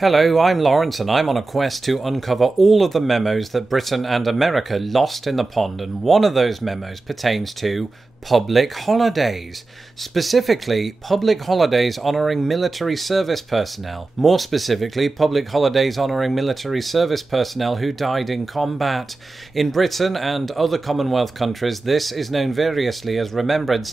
Hello, I'm Laurence and I'm on a quest to uncover all of the memos that Britain and America lost in the pond, and one of those memos pertains to public holidays. Specifically, public holidays honouring military service personnel. More specifically, public holidays honouring military service personnel who died in combat. In Britain and other Commonwealth countries, this is known variously as Remembrance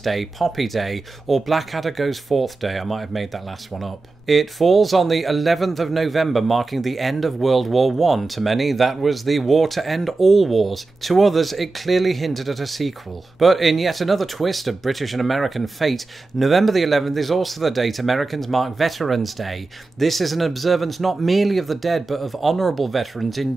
Day, Poppy Day, or Blackadder Goes Forth Day. I might have made that last one up. It falls on the 11th of November, marking the end of World War I. To many, that was the war to end all wars. To others, it clearly hinted at a sequel. But in yet another twist of British and American fate, November the 11th is also the date Americans mark Veterans Day. This is an observance not merely of the dead, but of honourable veterans in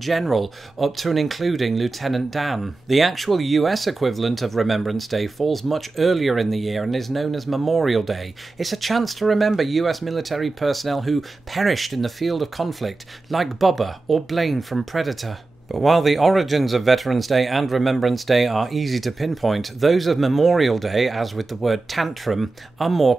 general, up to and including Lieutenant Dan. The actual US equivalent of Remembrance Day falls much earlier in the year and is known as Memorial Day. It's a chance to remember US military personnel who perished in the field of conflict, like Bubba or Blaine from Predator. But while the origins of Veterans Day and Remembrance Day are easy to pinpoint, those of Memorial Day, as with the word tantrum, are more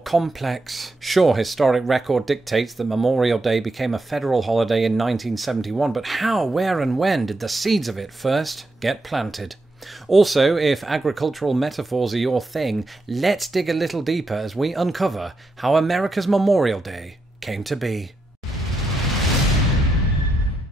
complex. Sure, historic record dictates that Memorial Day became a federal holiday in 1971, but how, where, and when did the seeds of it first get planted? Also, if agricultural metaphors are your thing, let's dig a little deeper as we uncover how America's Memorial Day came to be.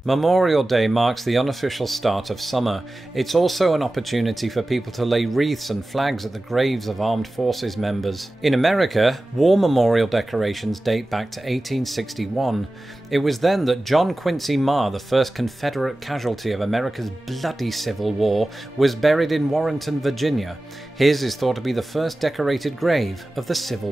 Memorial Day marks the unofficial start of summer. It's also an opportunity for people to lay wreaths and flags at the graves of armed forces members. In America, war memorial decorations date back to 1861. It was then that John Quincy Marr, the first Confederate casualty of America's bloody Civil War, was buried in Warrenton, Virginia. His is thought to be the first decorated grave of the Civil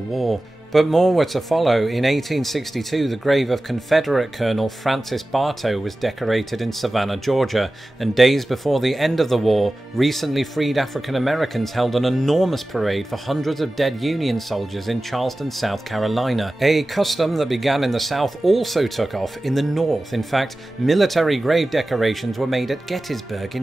War. But more were to follow. In 1862, the grave of Confederate Colonel Francis Bartow was decorated in Savannah, Georgia, and days before the end of the war, recently freed African Americans held an enormous parade for hundreds of dead Union soldiers in Charleston, South Carolina. A custom that began in the South also took off in the North. In fact, military grave decorations were made at Gettysburg in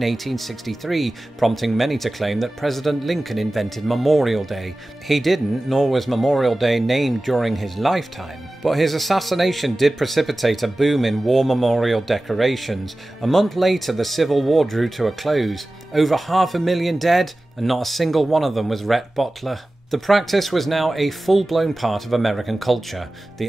1863, prompting many to claim that President Lincoln invented Memorial Day. He didn't, nor was Memorial Day named named during his lifetime, but his assassination did precipitate a boom in war memorial decorations. A month later, the Civil War drew to a close. Over half a million dead, and not a single one of them was Rhett Butler. The practice was now a full blown part of American culture, the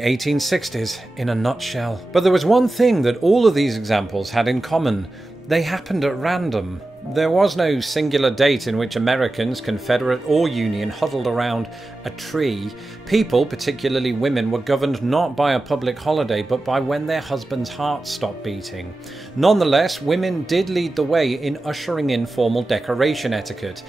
1860s in a nutshell. But there was one thing that all of these examples had in common they happened at random. There was no singular date in which Americans, Confederate or Union, huddled around a tree. People, particularly women, were governed not by a public holiday but by when their husband's hearts stopped beating. Nonetheless, women did lead the way in ushering in formal decoration etiquette,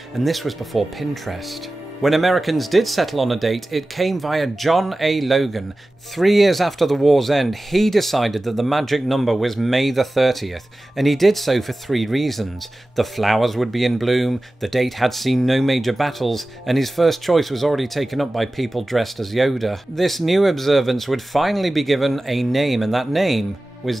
and this was before Pinterest. When Americans did settle on a date, it came via John A. Logan. Three years after the war's end, he decided that the magic number was May the 30th, and he did so for three reasons. The flowers would be in bloom, the date had seen no major battles, and his first choice was already taken up by people dressed as Yoda. This new observance would finally be given a name, and that name was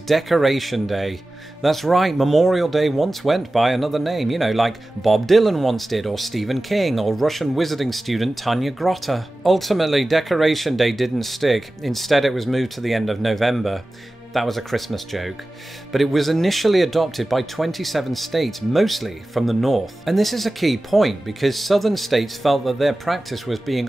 Decoration Day. That's right, Memorial Day once went by another name, you know, like Bob Dylan once did, or Stephen King, or Russian wizarding student Tanya Grotter. Ultimately, Decoration Day didn't stick, instead, it was moved to the end of November. That was a Christmas joke. But it was initially adopted by 27 states, mostly from the north. And this is a key point because southern states felt that their practice was being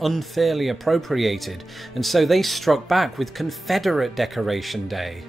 unfairly appropriated, and so they struck back with Confederate Decoration Day.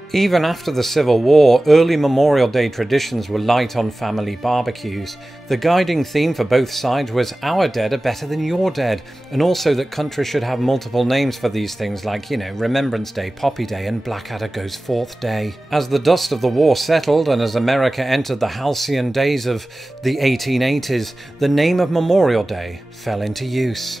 Even after the Civil War, early Memorial Day traditions were light on family barbecues. The guiding theme for both sides was our dead are better than your dead, and also that countries should have multiple names for these things like, you know, Remembrance Day, Poppy Day, and Blackadder Goes Forth Day. As the dust of the war settled and as America entered the halcyon days of the 1880s, the name of Memorial Day fell into use.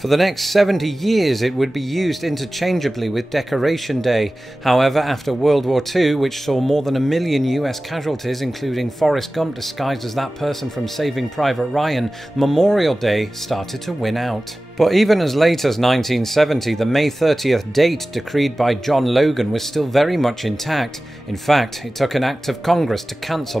For the next 70 years, it would be used interchangeably with Decoration Day. However, after World War II, which saw more than a million US casualties, including Forrest Gump disguised as that person from Saving Private Ryan, Memorial Day started to win out. But even as late as 1970, the May 30th date decreed by John Logan was still very much intact. In fact, it took an act of Congress to cancel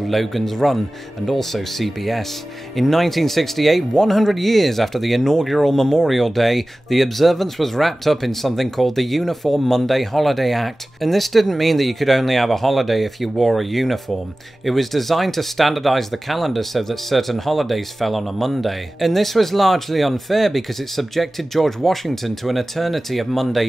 Logan's run, and also CBS. In 1968, 100 years after the inaugural Memorial Day, the observance was wrapped up in something called the Uniform Monday Holiday Act. And this didn't mean that you could only have a holiday if you wore a uniform. It was designed to standardize the calendar so that certain holidays fell on a Monday. And this was largely unfair because it subjected George Washington to an eternity of Monday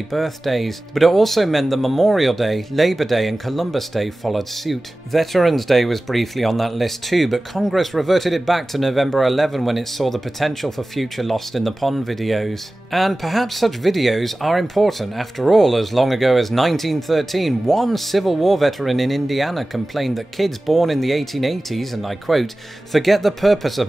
birthdays, but it also meant that Memorial Day, Labor Day, and Columbus Day followed suit. Veterans Day was briefly on that list too, but Congress reverted it back to November 11 when it saw the potential for future Lost in the Pond videos. And perhaps such videos are important. After all, as long ago as 1913, one Civil War veteran in Indiana complained that kids born in the 1880s, and I quote, forget the purpose of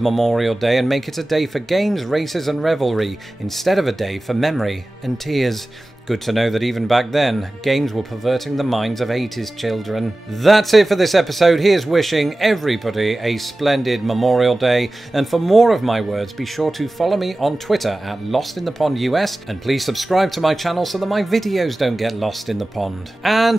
Memorial Day and make it a day for games, races, and revelry instead of a day for memory and tears. Good to know that even back then, games were perverting the minds of 80s children. That's it for this episode. Here's wishing everybody a splendid Memorial Day. And for more of my words, be sure to follow me on Twitter at Lost in the Pond US. And please subscribe to my channel so that my videos don't get lost in the pond. And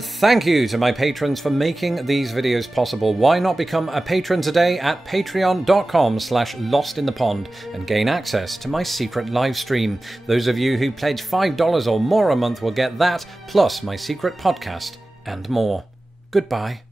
thank you to my patrons for making these videos possible. Why not become a patron today at patreon.com slash lost in the pond and gain access to my secret live stream. Those of you who pledge $5 or more a month will get that, plus my secret podcast, and more. Goodbye.